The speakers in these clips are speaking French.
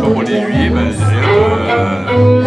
juillet, bah, j'ai euh,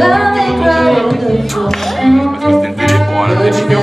parce que c'était le délai pour la réunion.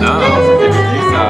Non, c'était midi, ça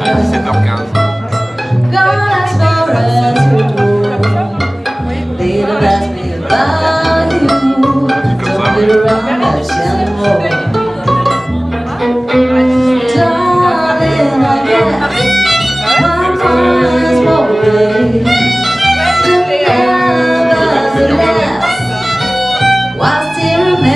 à 17h15.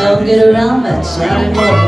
Don't get around much anymore.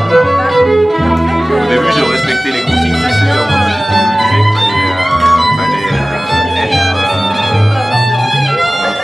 Au début, j'ai respecté les consignes, qu'il fallait, euh, fallait euh, être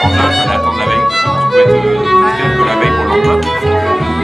euh, attendre la veille. Tu pouvais te dire que la veille pour le lendemain.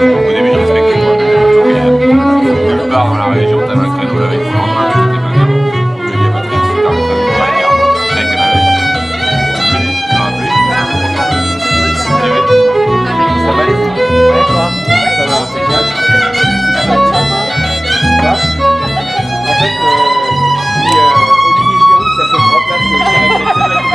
Au début. Part dans la région,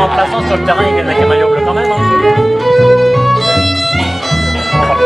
Remplaçants sur le terrain, ils viennent avec un maillot bleu quand même. Hein.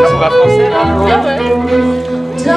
C'est pas français, là C'est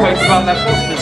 pas l'histoire de la France, mais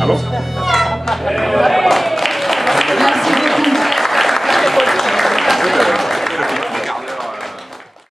Ah bon?